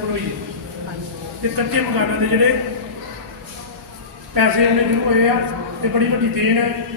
ਹੋਈ। ਹੈ ਤੇ ਕੱਚੇ ਮਕਾਨਾਂ ਦੇ ਜਿਹੜੇ ਪੈਸੇ ਉਹਨੇ ਸ਼ੁਰੂ ਹੋਏ ਆ, ਤੇ ਬੜੀ ਵੱਡੀ ਦੇਣ ਹੈ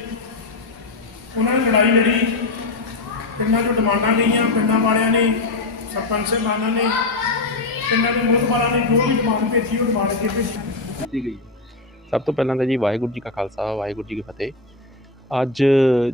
ਉਹਨਾਂ ਨੇ ਲੜਾਈ ਲੜੀ। ਪਿੰਡਾਂ 'ਚੋਂ ਡਿਮਾਂਡਾਂ ਗਈਆਂ ਪਿੰਡਾਂ ਵਾਲਿਆਂ ਨੇ, ਸਰਪੰਚ ਸਾਹਿਬਾਨਾਂ ਨੇ, ਪਿੰਡਾਂ ਦੇ ਮੁੱਖ ਨੇ ਜੋ ਵੀ ਡਿਮਾਂਡ ਭੇਜੀ, ਉਹ ਡਿਮਾਂਡ ਕੇ ਭੇਜੀ। ਗਈ। ਸਭ ਤੋਂ ਪਹਿਲਾਂ ਤਾਂ ਜੀ ਵਾਹਿਗੁਰੂ ਜੀ ਕਾ ਖਾਲਸਾ, ਵਾਹਿਗੁਰੂ ਜੀ ਕੀ ਫਤਿਹ। ਅੱਜ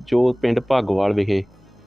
ਜੋ ਪਿੰਡ ਭਾਗਵਾਲ ਵਿਖੇ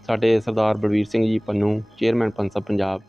ਸਾਡੇ ਸਰਦਾਰ ਬਲਵੀਰ ਸਿੰਘ ਜੀ ਪੰਨੂ, ਚੇਅਰਮੈਨ ਪੰਸਬ ਪੰਜਾਬ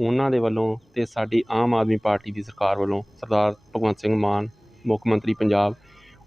ਉਹਨਾਂ ਦੇ ਵੱਲੋਂ ਅਤੇ ਸਾਡੀ ਆਮ ਆਦਮੀ ਪਾਰਟੀ ਦੀ ਸਰਕਾਰ ਵੱਲੋਂ ਸਰਦਾਰ ਭਗਵੰਤ ਸਿੰਘ ਮਾਨ, ਮੁੱਖ ਮੰਤਰੀ ਪੰਜਾਬ,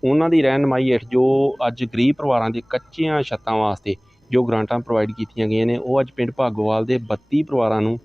ਉਹਨਾਂ ਦੀ ਰਹਿਨਮਾਈ ਹੇਠ ਜੋ ਅੱਜ ਗਰੀਬ ਪਰਿਵਾਰਾਂ ਦੇ ਕੱਚੀਆਂ ਛੱਤਾਂ ਵਾਸਤੇ ਜੋ ਗ੍ਰਾਂਟਾਂ ਪ੍ਰੋਵਾਈਡ ਕੀਤੀਆਂ ਗਈਆਂ ਨੇ, ਉਹ ਅੱਜ ਪਿੰਡ ਭਾਗੋਵਾਲ ਦੇ 32 ਪਰਿਵਾਰਾਂ ਨੂੰ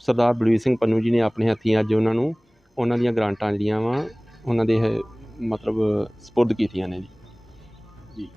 ਸਰਦਾਰ ਬਲਵੀਰ ਸਿੰਘ ਪੰਨੂ ਜੀ ਨੇ ਆਪਣੇ ਹੱਥੀਂ ਅੱਜ ਉਹਨਾਂ ਨੂੰ ਉਹਨਾਂ ਦੀਆਂ ਗ੍ਰਾਂਟਾਂ ਜਿਹੜੀਆਂ ਵਾ, ਉਹਨਾਂ ਦੇ ਮਤਲਬ ਸਪੁਰਦ ਕੀਤੀਆਂ ਨੇ ਜੀ।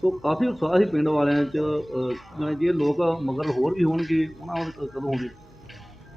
ਸੋ ਕਾਫੀ ਉਤਸ਼ਾਹ ਸੀ ਪਿੰਡ ਵਾਲਿਆਂ 'ਚ ਜਿਹੜੇ ਲੋਕ ਮਗਰ ਹੋਰ ਵੀ ਹੋਣਗੇ, ਉਹਨਾਂ ਕਦੋਂ ਹੋਣਗੇ?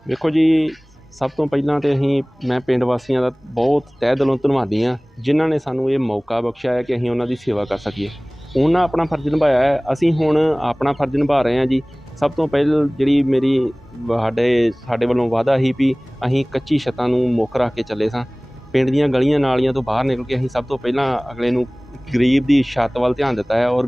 ਵੇਖੋ ਜੀ, ਸਭ ਤੋਂ ਪਹਿਲਾਂ ਤੇ ਅਸੀਂ, ਮੈਂ ਪਿੰਡ ਵਾਸੀਆਂ ਦਾ ਬਹੁਤ ਤਹਿ ਦਿਲੋਂ ਧੰਨਵਾਦੀ ਹਾਂ, ਜਿਨ੍ਹਾਂ ਨੇ ਸਾਨੂੰ ਇਹ ਮੌਕਾ ਬਖਸ਼ਿਆ ਹੈ ਕਿ ਅਸੀਂ ਉਹਨਾਂ ਦੀ ਸੇਵਾ ਕਰ ਸਕੀਏ। ਉਹਨਾਂ ਆਪਣਾ ਫਰਜ਼ ਨਿਭਾਇਆ ਹੈ। ਅਸੀਂ ਹੁਣ ਆਪਣਾ ਫਰਜ਼ ਨਿਭਾ ਰਹੇ ਹਾਂ ਜੀ। ਸਭ ਤੋਂ ਪਹਿਲ ਜਿਹੜੀ ਮੇਰੀ, ਸਾਡੇ ਸਾਡੇ ਵੱਲੋਂ ਵਾਅਦਾ ਸੀ ਵੀ ਅਸੀਂ ਕੱਚੀ ਛੱਤਾਂ ਨੂੰ ਮੁੱਖ ਰੱਖ ਕੇ ਚੱਲੇ ਸਾਂ। ਪਿੰਡ ਦੀਆਂ ਗਲੀਆਂ ਨਾਲੀਆਂ ਤੋਂ ਬਾਹਰ ਨਿਕਲ ਕੇ ਅਸੀਂ ਸਭ ਤੋਂ ਪਹਿਲਾਂ ਅਗਲੇ ਨੂੰ ਗਰੀਬ ਦੀ ਛੱਤ ਵੱਲ ਧਿਆਨ ਦਿੱਤਾ ਹੈ ਔਰ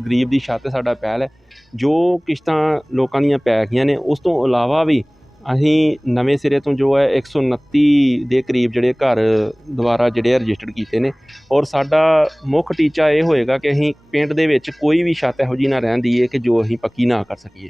ਗਰੀਬ ਦੀ ਛੱਤ ਸਾਡਾ ਪਹਿਲ ਹੈ। ਜੋ ਕਿਸ਼ਤਾਂ ਲੋਕਾਂ ਦੀਆਂ ਪੈ ਗਈਆਂ ਨੇ, ਉਸ ਤੋਂ ਇਲਾਵਾ ਵੀ ਅਸੀਂ ਨਵੇਂ ਸਿਰੇ ਤੋਂ ਜੋ ਹੈ 129 ਦੇ ਕਰੀਬ ਜਿਹੜੇ ਘਰ ਦੁਬਾਰਾ ਜਿਹੜੇ ਰਜਿਸਟਰਡ ਕੀਤੇ ਨੇ। ਔਰ ਸਾਡਾ ਮੁੱਖ ਟੀਚਾ ਇਹ ਹੋਏਗਾ ਕਿ ਅਸੀਂ ਪਿੰਡ ਦੇ ਵਿੱਚ ਕੋਈ ਵੀ ਛੱਤ ਇਹੋ ਜਿਹੀ ਨਾ ਰਹਿਣ ਦਈਏ ਕਿ ਜੋ ਅਸੀਂ ਪੱਕੀ ਨਾ ਕਰ ਸਕੀਏ।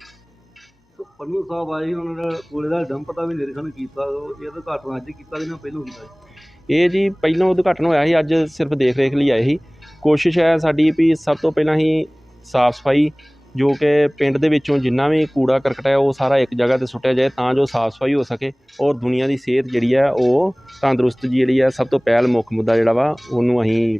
ਪੰਨੂ ਸਾਹਿਬ ਆਏ ਉਹਨਾਂ ਦਾ ਕੋਲੇ ਦਾ ਡੰਪ ਦਾ ਵੀ ਨਿਰੀਖਣ ਕੀਤਾ ਇਹ ਤਾਂ ਘਟਨਾ ਅੱਜ ਕੀਤਾ ਸੀ ਨਾ ਪਹਿਲਾਂ ਸੀ? ਇਹ ਜੀ ਪਹਿਲਾਂ ਉਦਘਾਟਨ ਹੋਇਆ ਸੀ ਅੱਜ ਸਿਰਫ ਦੇਖ ਰੇਖ ਲਈ ਆਏ ਸੀ। ਕੋਸ਼ਿਸ਼ ਹੈ ਸਾਡੀ ਵੀ ਸਭ ਤੋਂ ਪਹਿਲਾਂ ਹੀ ਸਾਫ਼ ਸਫ਼ਾਈ ਜੋ ਕਿ ਪਿੰਡ ਦੇ ਵਿੱਚੋਂ ਜਿੰਨਾ ਵੀ ਕੂੜਾ ਕਰਕਟ ਹੈ ਉਹ ਸਾਰਾ ਇੱਕ ਜਗ੍ਹਾ ਤੇ ਸੁੱਟਿਆ ਜਾਏ ਤਾਂ ਜੋ ਸਾਫ਼ ਸਫ਼ਾਈ ਹੋ ਸਕੇ ਔਰ ਦੁਨੀਆ ਦੀ ਸਿਹਤ ਜਿਹੜੀ ਹੈ ਉਹ ਤੰਦਰੁਸਤ ਜਿਹੜੀ ਹੈ ਸਭ ਤੋਂ ਪਹਿਲ ਮੁੱਖ ਮੁੱਦਾ ਜਿਹੜਾ ਵਾ ਉਹਨੂੰ ਅਸੀਂ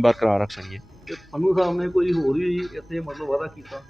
ਬਰਕਰਾਰ ਰੱਖ ਸਕੀਏ। ਤੇ ਪੰਨੂ ਸਾਹਿਬ ਨੇ ਕੋਈ ਹੋਰ ਵੀ ਇੱਥੇ ਮਤਲਬ ਵਾਅਦਾ ਕੀਤਾ?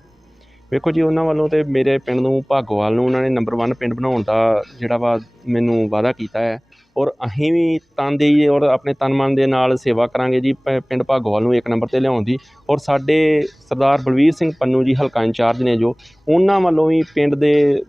ਵੇਖੋ ਜੀ ਉਹਨਾਂ ਵੱਲੋਂ ਤੇ ਮੇਰੇ ਪਿੰਡ ਨੂੰ ਭਾਗੋਵਾਲ ਨੂੰ ਉਹਨਾਂ ਨੇ ਨੰਬਰ 1 ਪਿੰਡ ਬਣਾਉਣ ਦਾ ਜਿਹੜਾ ਵਾ ਮੈਨੂੰ ਵਾਅਦਾ ਕੀਤਾ ਹੈ। ਔਰ ਅਸੀਂ ਵੀ ਤਨਦੇਹੀ ਔਰ ਆਪਣੇ ਤਨ ਮਨ ਦੇ ਨਾਲ ਸੇਵਾ ਕਰਾਂਗੇ ਜੀ, ਪ- ਪਿੰਡ ਭਾਗੋਵਾਲ ਨੂੰ ਇੱਕ ਨੰਬਰ ਤੇ ਲਿਆਉਣ ਦੀ। ਔਰ ਸਾਡੇ ਸਰਦਾਰ ਬਲਵੀਰ ਸਿੰਘ ਪੰਨੂ ਜੀ ਹਲਕਾ ਇੰਚਾਰਜ ਨੇ ਜੋ, ਉਹਨਾਂ ਵੱਲੋਂ ਵੀ ਪਿੰਡ ਦੇ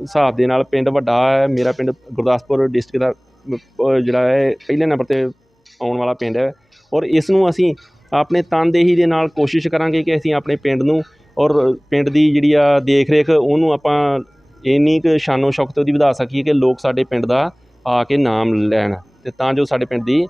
ਹਿਸਾਬ ਦੇ ਨਾਲ ਪਿੰਡ ਵੱਡਾ ਹੈ, ਮੇਰਾ ਪਿੰਡ ਗੁਰਦਾਸਪੁਰ ਡਿਸਟ੍ਰਿਕਟ ਦਾ ਜਿਹੜਾ ਹੈ, ਪਹਿਲੇ ਨੰਬਰ ਤੇ ਆਉਣ ਵਾਲਾ ਪਿੰਡ ਹੈ। ਔਰ ਇਸ ਨੂੰ ਅਸੀਂ ਆਪਣੇ ਤਨਦੇਹੀ ਦੇ ਨਾਲ ਕੋਸ਼ਿਸ਼ ਕਰਾਂਗੇ ਕਿ ਅਸੀਂ ਆਪਣੇ ਪਿੰਡ ਨੂੰ, ਔਰ ਪਿੰਡ ਦੀ ਜਿਹੜੀ ਆ ਦੇਖ ਰੇਖ ਉਹਨੂੰ ਆਪਾਂ ਇੰਨੀ ਕੁ ਸ਼ਾਨੋ ਸ਼ੌਕਤ ਉਹਦੀ ਵਧਾ ਸਕੀਏ ਕਿ ਲੋਕ ਸਾਡੇ ਪਿੰਡ ਦਾ ਆ ਕੇ ਨਾਮ ਲੈਣ। ਤੇ ਤਾਂ ਜੋ ਸਾਡੇ ਪਿੰਡ ਦੀ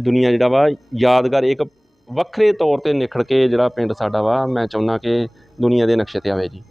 ਦੁਨੀਆ ਜਿਹੜਾ ਵਾ ਯਾਦਗਾਰ ਇੱਕ ਵੱਖਰੇ ਤੌਰ ਤੇ ਨਿਖੜ ਕੇ ਜਿਹੜਾ ਪਿੰਡ ਸਾਡਾ ਵਾ ਮੈਂ ਚਾਹੁੰਦਾ ਕਿ ਦੁਨੀਆ ਦੇ ਨਕਸ਼ੇ ਤੇ ਆਵੇ ਜੀ।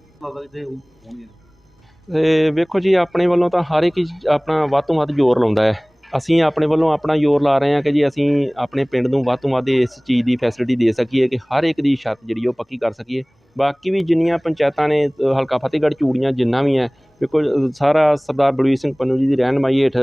ਤੇ ਵੇਖੋ ਜੀ ਆਪਣੇ ਵੱਲੋਂ ਤਾਂ ਹਰ ਇੱਕ ਆਪਣਾ ਵੱਧ ਤੋਂ ਵੱਧ ਜ਼ੋਰ ਲਾਉਂਦਾ ਹੈ। ਅਸੀਂ ਆਪਣੇ ਵੱਲੋਂ ਆਪਣਾ ਜ਼ੋਰ ਲਾ ਰਹੇ ਹਾਂ ਕਿ ਜੀ ਅਸੀਂ ਆਪਣੇ ਪਿੰਡ ਨੂੰ ਵੱਧ ਤੋਂ ਵੱਧ ਇਸ ਚੀਜ਼ ਦੀ ਫੈਸਿਲਿਟੀ ਦੇ ਸਕੀਏ ਕਿ ਹਰ ਇੱਕ ਦੀ ਛੱਤ ਜਿਹੜੀ ਉਹ ਪੱਕੀ ਕਰ ਸਕੀਏ। ਬਾਕੀ ਵੀ ਜਿੰਨੀਆਂ ਪੰਚਾਇਤਾਂ ਨੇ ਹਲਕਾ ਫਤਿਹਗੜ੍ਹ ਚੂੜੀਆਂ ਜਿੰਨਾ ਵੀ ਹੈ, ਵੇਖੋ ਸਾਰਾ ਸਰਦਾਰ ਬਲਵੀਰ ਸਿੰਘ ਪੰਨੂ ਜੀ ਦੀ ਰਹਿਨਮਾਈ ਹੇਠ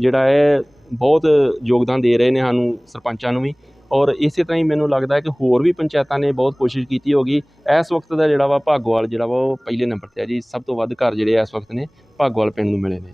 ਜਿਹੜਾ ਹੈ, ਬਹੁਤ ਯੋਗਦਾਨ ਦੇ ਰਹੇ ਨੇ ਸਾਨੂੰ ਸਰਪੰਚਾਂ ਨੂੰ ਵੀ। ਔਰ ਇਸੇ ਤਰ੍ਹਾਂ ਹੀ ਮੈਨੂੰ ਲੱਗਦਾ ਹੈ ਕਿ ਹੋਰ ਵੀ ਪੰਚਾਇਤਾਂ ਨੇ ਬਹੁਤ ਕੋਸ਼ਿਸ਼ ਕੀਤੀ ਹੋਗੀ। ਇਸ ਵਕਤ ਦਾ ਜਿਹੜਾ ਵਾ ਭਾਗੋਵਾਲ ਜਿਹੜਾ ਵਾ, ਉਹ ਪਹਿਲੇ ਨੰਬਰ ਤੇ ਆ ਜੀ। ਸਭ ਤੋਂ ਵੱਧ ਘਰ ਜਿਹੜੇ ਇਸ ਵਕਤ ਨੇ, ਭਾਗੋਵਾਲ ਪਿੰਡ ਨੂੰ ਮਿਲੇ ਨੇ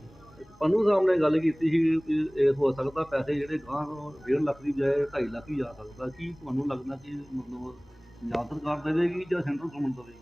ਪੰਨੂ ਸਾਹਿਬ ਨੇ ਗੱਲ ਕੀਤੀ ਸੀ ਕਿ ਇਹ ਹੋ ਸਕਦਾ ਪੈਸੇ ਜਿਹੜੇ ਗਾਂ 1.5 ਲੱਖ ਦੀ ਬਜਾਏ 2.5 ਲੱਖ ਵੀ ਜਾ ਸਕਦਾ। ਕੀ ਤੁਹਾਨੂੰ ਲੱਗਦਾ ਕਿ ਮਤਲਬ ਪੰਜਾਬ ਸਰਕਾਰ ਦੇਵੇਗੀ ਜਾਂ ਸੈਂਟਰ ਗਵਰਨਮੈਂਟ ਦੇਵੇਗੀ?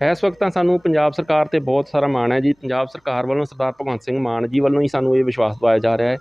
ਇਸ ਵਕਤ ਤਾਂ ਸਾਨੂੰ ਪੰਜਾਬ ਸਰਕਾਰ ਤੇ ਬਹੁਤ ਸਾਰਾ ਮਾਣ ਹੈ ਜੀ। ਪੰਜਾਬ ਸਰਕਾਰ ਵੱਲੋਂ ਸਰਦਾਰ ਭਗਵੰਤ ਸਿੰਘ ਮਾਨ ਜੀ ਵੱਲੋਂ ਹੀ ਸਾਨੂੰ ਇਹ ਵਿਸ਼ਵਾਸ ਦਿਵਾਇਆ ਜਾ ਰਿਹਾ ਹੈ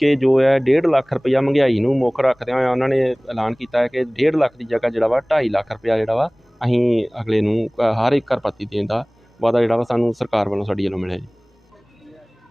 ਕਿ ਜੋ ਹੈ 1.5 ਲੱਖ ਰੁਪਈਆ ਮਹਿੰਗਾਈ ਨੂੰ ਮੁੱਖ ਰੱਖਦਿਆਂ ਹੋਇਆ ਉਹਨਾਂ ਨੇ ਐਲਾਨ ਕੀਤਾ ਹੈ ਕਿ 1.5 ਲੱਖ ਦੀ ਜਗ੍ਹਾ ਜਿਹੜਾ ਵਾ 2.5 ਲੱਖ ਰੁਪਈਆ ਜਿਹੜਾ ਵਾ ਅਸੀਂ ਅਗਲੇ ਨੂੰ ਹਰ ਇੱਕ ਘਰ ਪੱਤੀ ਦੇਣ ਦਾ ਵਾਅਦਾ ਜਿਹੜਾ ਵਾ ਸਾਨੂੰ ਸਰਕਾਰ ਵੱਲੋਂ ਸਾਡੀ ਵੱਲੋਂ ਮਿਲਿਆ ਜੀ।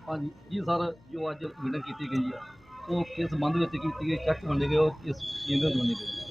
ਹਾਂਜੀ ਜੀ ਸਰ ਜੋ ਅੱਜ ਮੀਟਿੰਗ ਕੀਤੀ ਗਈ ਆ ਉਹ ਕਿਸ ਸੰਬੰਧ ਵਿੱਚ ਕੀਤੀ ਗਈ? ਚੈੱਕ ਵੰਡੇ ਗਏ ਉਹ ਕਿਸ ਕੇਂਦਰ ਤੋਂ ਵੰਡੇ ਗਏ?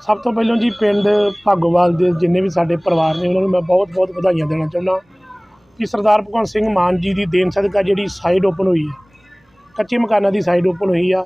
ਸਭ ਤੋਂ ਪਹਿਲਾਂ ਜੀ ਪਿੰਡ ਭਾਗੋਵਾਲ ਦੇ ਜਿੰਨੇ ਵੀ ਸਾਡੇ ਪਰਿਵਾਰ ਨੇ, ਉਹਨਾਂ ਨੂੰ ਮੈਂ ਬਹੁਤ ਬਹੁਤ ਵਧਾਈਆਂ ਦੇਣਾ ਚਾਹੁੰਦਾ ਕਿ ਸਰਦਾਰ ਭਗਵੰਤ ਸਿੰਘ ਮਾਨ ਜੀ ਦੀ ਦੇਣ ਸਦਕਾ ਜਿਹੜੀ ਸਾਈਡ ਓਪਨ ਹੋਈ ਹੈ, ਕੱਚੇ ਮਕਾਨਾਂ ਦੀ ਸਾਈਡ ਓਪਨ ਹੋਈ ਆ,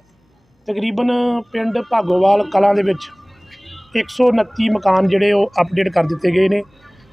ਤਕਰੀਬਨ ਪਿੰਡ ਭਾਗੋਵਾਲ ਕਲਾਂ ਦੇ ਵਿੱਚ 129 ਮਕਾਨ ਜਿਹੜੇ ਉਹ ਅਪਡੇਟ ਕਰ ਦਿੱਤੇ ਗਏ ਨੇ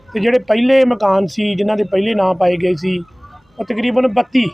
ਤੇ ਜਿਹੜੇ ਪਹਿਲੇ ਮਕਾਨ ਸੀ, ਜਿਨ੍ਹਾਂ ਦੇ ਪਹਿਲੇ ਨਾਂ ਪਾਏ ਗਏ ਸੀ, ਉਹ ਤਕਰੀਬਨ 32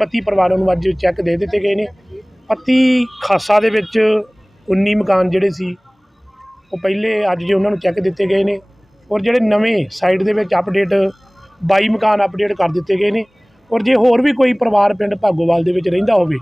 32 ਪਰਿਵਾਰਾਂ ਨੂੰ ਅੱਜ ਚੈੱਕ ਦੇ ਦਿੱਤੇ ਗਏ ਨੇ। ਪੱਤੀ ਖਾਸਾ ਦੇ ਵਿੱਚ 19 ਮਕਾਨ ਜਿਹੜੇ ਸੀ ਉਹ ਪਹਿਲੇ ਅੱਜ ਜੇ ਉਹਨਾਂ ਨੂੰ ਚੈੱਕ ਦਿੱਤੇ ਗਏ ਨੇ ਔਰ ਜਿਹੜੇ ਨਵੇਂ ਸਾਈਡ ਦੇ ਵਿੱਚ ਅਪਡੇਟ 22 ਮਕਾਨ ਅਪਡੇਟ ਕਰ ਦਿੱਤੇ ਗਏ ਨੇ ਔਰ ਜੇ ਹੋਰ ਵੀ ਕੋਈ ਪਰਿਵਾਰ ਪਿੰਡ ਭਾਗੋਵਾਲ ਦੇ ਵਿੱਚ ਰਹਿੰਦਾ ਹੋਵੇ,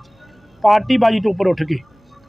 ਪਾਰਟੀ ਬਾਜੀ ਤੋਂ ਉੱਪਰ ਉੱਠ ਕੇ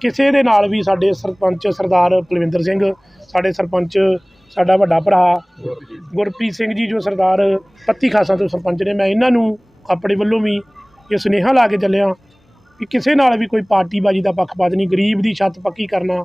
ਕਿਸੇ ਦੇ ਨਾਲ ਵੀ ਸਾਡੇ ਸਰਪੰਚ ਸਰਦਾਰ ਪਲਵਿੰਦਰ ਸਿੰਘ, ਸਾਡੇ ਸਰਪੰਚ ਸਾਡਾ ਵੱਡਾ ਭਰਾ ਗੁਰਪ੍ਰੀਤ ਸਿੰਘ ਜੀ ਜੋ ਸਰਦਾਰ ਪੱਤੀ ਖਾਸਾਂ ਤੋਂ ਸਰਪੰਚ ਨੇ, ਮੈਂ ਇਹਨਾਂ ਨੂੰ ਆਪਣੇ ਵੱਲੋਂ ਵੀ ਇਹ ਸੁਨੇਹਾ ਲਾ ਕੇ ਚੱਲਿਆ ਕਿ ਕਿਸੇ ਨਾਲ ਵੀ ਕੋਈ ਪਾਰਟੀਬਾਜ਼ੀ ਦਾ ਪੱਖਪਾਤ ਨਹੀਂ, ਗਰੀਬ ਦੀ ਛੱਤ ਪੱਕੀ ਕਰਨਾ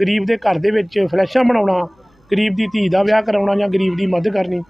ਗਰੀਬ ਦੇ ਘਰ ਦੇ ਵਿੱਚ ਫਲੈਸ਼ਾਂ ਬਣਾਉਣਾ, ਗਰੀਬ ਦੀ ਧੀ ਦਾ ਵਿਆਹ ਕਰਾਉਣਾ ਜਾਂ ਗਰੀਬ ਦੀ ਮਦਦ ਕਰਨੀ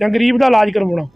ਜਾਂ ਗਰੀਬ ਦਾ ਇਲਾਜ ਕਰਵਾਉਣਾ।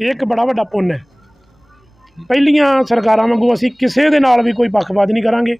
ਇਹ ਇੱਕ ਬੜਾ ਵੱਡਾ ਪੁੰਨ ਹੈ। ਪਹਿਲੀਆਂ ਸਰਕਾਰਾਂ ਵਾਂਗੂ ਅਸੀਂ ਕਿਸੇ ਦੇ ਨਾਲ ਵੀ ਕੋਈ ਪੱਖਪਾਤ ਨਹੀਂ ਕਰਾਂਗੇ।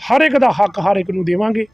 ਹਰ ਇੱਕ ਦਾ ਹੱਕ ਹਰ ਇੱਕ ਨੂੰ ਦੇਵਾਂਗੇ।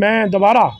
ਮੈਂ ਦੁਬਾਰਾ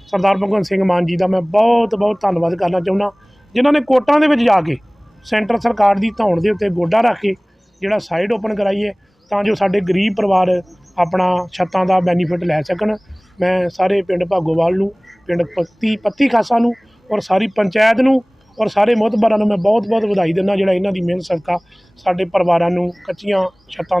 ਸਰਦਾਰ ਭਗਵੰਤ ਸਿੰਘ ਮਾਨ ਜੀ ਦਾ ਮੈਂ ਬਹੁਤ ਬਹੁਤ ਧੰਨਵਾਦ ਕਰਨਾ ਚਾਹੁੰਦਾ। ਜਿਨ੍ਹਾਂ ਨੇ ਕੋਟਾਂ ਦੇ ਵਿੱਚ ਜਾ ਕੇ ਸੈਂਟਰ ਸਰਕਾਰ ਦੀ ਧੌਣ ਦੇ ਉੱਤੇ ਗੋਡਾ ਰੱਖ ਕੇ ਜਿਹੜਾ ਸਾਈਡ ਓਪਨ ਕਰਾਈਏ ਤਾਂ ਜੋ ਸਾਡੇ ਗਰੀਬ ਪਰਿਵਾਰ ਆਪਣਾ ਛੱਤਾਂ ਦਾ ਬੈਨੀਫਿਟ ਲੈ ਸਕਣ। ਮੈਂ ਸਾਰੇ ਪਿੰਡ ਭਾਗੋਵਾਲ ਨੂੰ, ਪਿੰਡ ਪੱਤੀ ਪੱਤੀ ਖਾਸਾ ਨੂੰ ਔਰ ਸਾਰੀ ਪੰਚਾਇਤ ਨੂੰ ਔਰ ਸਾਰੇ ਮੁਹਤਬਰਾਂ ਨੂੰ ਮੈਂ ਬਹੁਤ ਬਹੁਤ ਵਧਾਈ ਦਿੰਦਾ ਜਿਹੜਾ ਇਹਨਾਂ ਦੀ ਮਿਹਨਤ ਸਦਕਾ ਸਾਡੇ ਪਰਿਵਾਰਾਂ ਨੂੰ ਕੱਚੀਆਂ ਛੱਤਾਂ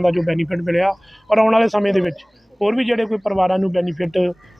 ਦਾ ਜੋ ਬੈਨੀਫਿਟ ਮਿਲਿਆ ਔਰ ਆਉਣ ਵਾਲੇ ਸਮੇਂ ਦੇ ਵਿੱਚ ਹੋਰ ਵੀ ਜਿਹੜੇ ਕੋਈ ਪਰਿਵਾਰਾਂ ਨੂੰ ਬੈਨੀਫਿਟ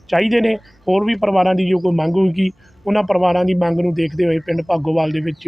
ਚਾਹੀਦੇ ਨੇ, ਹੋਰ ਵੀ ਪਰਿਵਾਰਾਂ ਦੀ ਜੋ ਕੋਈ ਮੰਗ ਹੋਏਗੀ ਉਹਨਾਂ ਪਰਿਵਾਰਾਂ ਦੀ ਮੰਗ ਨੂੰ ਦੇਖਦੇ ਹੋਏ ਪਿੰਡ ਭਾਗੋਵਾਲ ਦੇ ਵਿੱਚ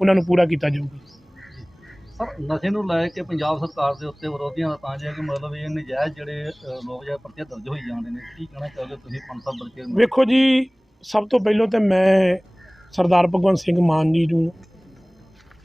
ਉਹਨਾਂ ਨੂੰ ਪੂਰਾ ਕੀਤਾ ਜਾਊਗਾ। ਸਰ ਨਸ਼ੇ ਨੂੰ ਲੈ ਕੇ ਪੰਜਾਬ ਸਰਕਾਰ ਦੇ ਉੱਤੇ ਵਿਰੋਧੀਆਂ ਦਾ ਤਾਂ ਜੇ ਕਿ ਮਤਲਬ ਇਹ ਨਜਾਇਜ਼ ਜਿਹੜੇ ਲੋਕ ਜਾਂ ਪਰਚੇ ਦਰਜ ਹੋਈ ਜਾਂਦੇ ਨੇ। ਕੀ ਕਹਿਣਾ ਚਾਹੋਗੇ ਤੁਸੀਂ ਪੰਜ ਸੱਤ ਬਲਕੇ ਵੇਖੋ ਜੀ, ਸਭ ਤੋਂ ਪਹਿਲਾਂ ਤਾਂ ਮੈਂ ਸਰਦਾਰ ਭਗਵੰਤ ਸਿੰਘ ਮਾਨ ਜੀ ਨੂੰ,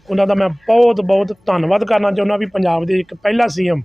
ਉਹਨਾਂ ਦਾ ਮੈਂ ਬਹੁਤ ਬਹੁਤ ਧੰਨਵਾਦ ਕਰਨਾ ਚਾਹੁੰਦਾ ਵੀ ਪੰਜਾਬ ਦੇ ਇੱਕ ਪਹਿਲਾ ਸੀਐਮ,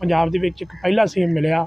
ਪੰਜਾਬ ਦੇ ਵਿੱਚ ਇੱਕ ਪਹਿਲਾ ਸੀਐਮ ਮਿਲਿਆ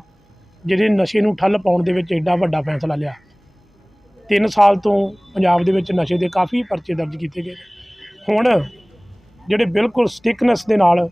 ਜਿਹੜੇ ਨਸ਼ੇ ਨੂੰ ਠੱਲ ਪਾਉਣ ਦੇ ਵਿੱਚ ਐਡਾ ਵੱਡਾ ਫੈਸਲਾ ਲਿਆ। 3 ਸਾਲ ਤੋਂ ਪੰਜਾਬ ਦੇ ਵਿੱਚ ਨਸ਼ੇ ਦੇ ਕਾਫੀ ਪਰਚੇ ਦਰਜ ਕੀਤੇ ਗਏ ਹੁਣ ਜਿਹੜੇ ਬਿਲਕੁਲ ਸਟਿਕਨੈਸ ਦੇ ਨਾਲ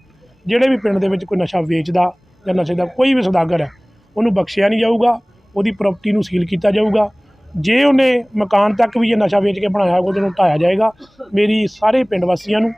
ਜਿਹੜੇ ਵੀ ਪਿੰਡ ਦੇ ਵਿੱਚ ਕੋਈ ਨਸ਼ਾ ਵੇਚਦਾ ਜਾਂ ਨਸ਼ੇ ਦਾ ਕੋਈ ਵੀ ਸੌਦਾਗਰ ਹੈ, ਉਹਨੂੰ ਬਖਸ਼ਿਆ ਨਹੀਂ ਜਾਊਗਾ, ਉਹਦੀ ਪ੍ਰਾਪਰਟੀ ਨੂੰ ਸੀਲ ਕੀਤਾ ਜਾਊਗਾ। ਜੇ ਉਹਨੇ ਮਕਾਨ ਤੱਕ ਵੀ ਇਹ ਨਸ਼ਾ ਵੇਚ ਕੇ ਬਣਾਇਆ ਉਹਦੇ ਨੂੰ ਢਾਇਆ ਜਾਏਗਾ। ਮੇਰੀ ਸਾਰੇ ਪਿੰਡ ਵਾਸੀਆਂ ਨੂੰ,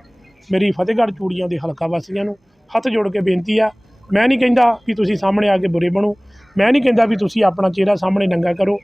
ਮੇਰੀ ਫਤਿਹਗੜ੍ਹ ਚੂੜੀਆਂ ਦੇ ਹਲਕਾ ਵਾਸੀਆਂ ਨੂੰ ਹੱਥ ਜੋੜ ਕੇ ਬੇਨਤੀ ਆ, ਮੈਂ ਨਹੀਂ ਕਹਿੰਦਾ ਵੀ ਤੁਸੀਂ ਸਾਹਮਣੇ ਆ ਕੇ ਬੁਰੇ ਬਣੋ, ਮੈਂ ਨਹੀਂ ਕਹਿੰਦਾ ਵੀ ਤੁਸੀਂ ਆਪਣਾ ਚਿਹਰਾ ਸਾਹਮਣੇ ਨੰਗਾ ਕਰੋ।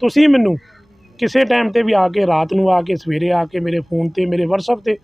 ਤੁਸੀਂ ਮੈਨੂੰ ਕਿਸੇ ਟਾਈਮ ਤੇ ਵੀ ਆ ਕੇ, ਰਾਤ ਨੂੰ ਆ ਕੇ, ਸਵੇਰੇ ਆ ਕੇ, ਮੇਰੇ ਫੋਨ ਤੇ, ਮੇਰੇ WhatsApp ਤੇ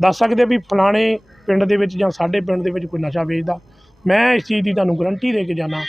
ਦੱਸ ਸਕਦੇ ਵੀ ਫਲਾਣੇ ਪਿੰਡ ਦੇ ਵਿੱਚ ਜਾਂ ਸਾਡੇ ਪਿੰਡ ਦੇ ਵਿੱਚ ਕੋਈ ਨਸ਼ਾ ਵੇਚਦਾ। ਮੈਂ ਇਸ ਚੀਜ਼ ਦੀ ਤੁਹਾਨੂੰ ਗਰੰਟੀ ਦੇ ਕੇ ਜਾਣਾ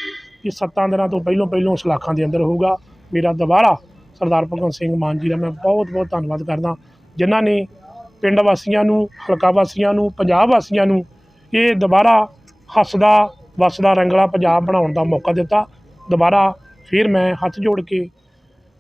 ਕਿ ਸੱਤਾਂ ਦਿਨਾਂ ਤੋਂ ਪਹਿਲੋਂ ਪਹਿਲੋਂ ਸਲਾਖਾਂ ਦੇ ਅੰਦਰ ਹੋਊਗਾ। ਮੇਰਾ ਦੁਬਾਰਾ ਸਰਦਾਰ ਭਗਵੰਤ ਸਿੰਘ ਮਾਨ ਜੀ ਦਾ ਮੈਂ ਬਹੁਤ ਬਹੁਤ ਧੰਨਵਾਦ ਕਰਦਾ। ਜਿਨ੍ਹਾਂ ਨੇ ਪਿੰਡ ਵਾਸੀਆਂ ਨੂੰ, ਹਲਕਾ ਵਾਸੀਆਂ ਨੂੰ, ਪੰਜਾਬ ਵਾਸੀਆਂ ਨੂੰ ਇਹ ਦੁਬਾਰਾ ਹੱਸਦਾ, ਵਸਦਾ, ਰੰਗਲਾ ਪੰਜਾਬ ਬਣਾਉਣ ਦਾ ਮੌਕਾ ਦਿੱਤਾ। ਦੁਬਾਰਾ ਫਿਰ ਮੈਂ ਹੱਥ ਜੋੜ ਕੇ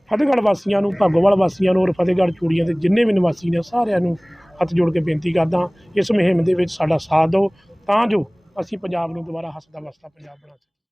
ਫਤਿਹਗੜ੍ਹ ਵਾਸੀਆਂ ਨੂੰ, ਭਾਗੋਵਾਲ ਵਾਸੀਆਂ ਨੂੰ ਔਰ ਫਤਿਹਗੜ੍ਹ ਚੂੜੀਆਂ ਦੇ ਜਿੰਨੇ ਵੀ ਨਿਵਾਸੀ ਨੇ ਸਾਰਿਆਂ ਨੂੰ ਹੱਥ ਜੋੜ ਕੇ ਬੇਨਤੀ ਕਰਦਾ ਇਸ ਮੁਹਿੰਮ ਦੇ ਵਿੱਚ ਸਾਡਾ ਸਾਥ ਦਿਓ, ਤਾਂ ਜੋ ਅਸੀਂ ਪੰਜਾਬ ਨੂੰ ਦੁਬਾਰਾ ਹੱਸਦਾ ਵਸਦਾ ਪੰਜਾਬ ਬਣਾ ਸਕੀਏ।